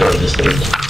からでしたよ。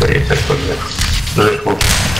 Скорее всего, подъехал.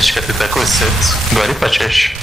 Наверху. Бля, Женечка, ты такой секс. Говори почаще.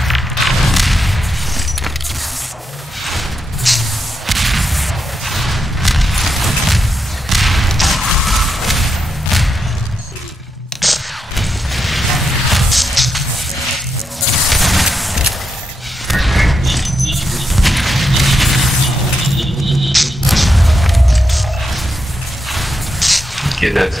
Кидаться.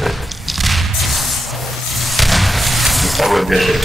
За собой бежит.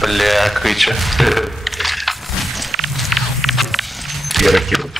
Бля, кыча. Вера кидал.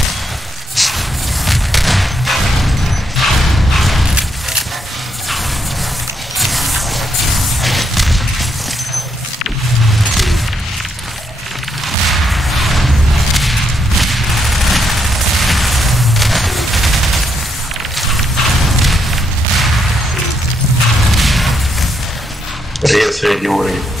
serie ore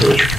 Точка.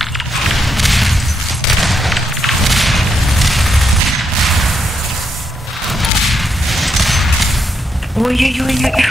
Ой-ой-ой.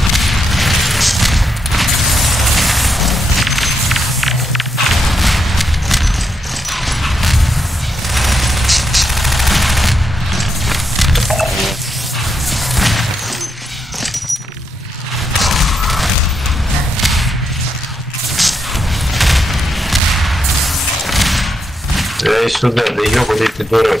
Дай сюда, да ёбаный ты дурак.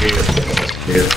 Привет, привет.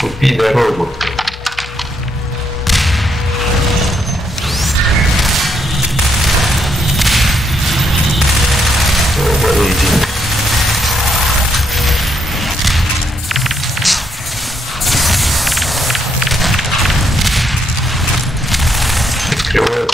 Купи дорогу.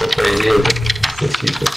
Только поедет. Какие-то.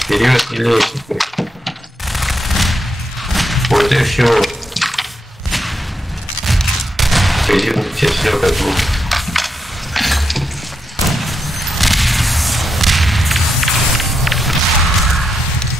Вперед не лезет. Вот и все. Извините, все как бы.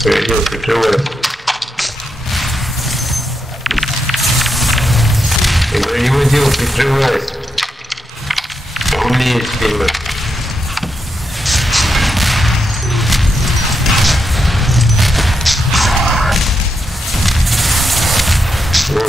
Пойдем, прикрывай. Я его дело. Умеет. Вот он не дает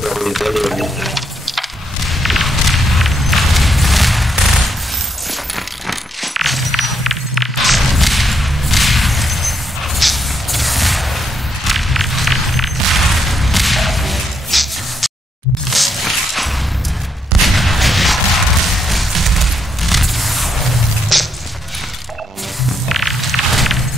protagonizar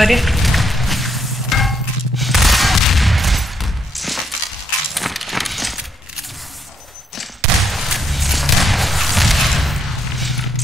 Сори.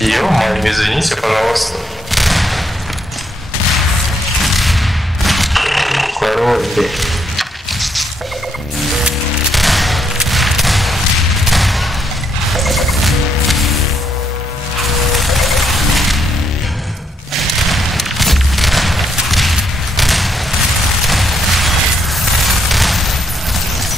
Ё-моё, извините, пожалуйста. Король, блядь.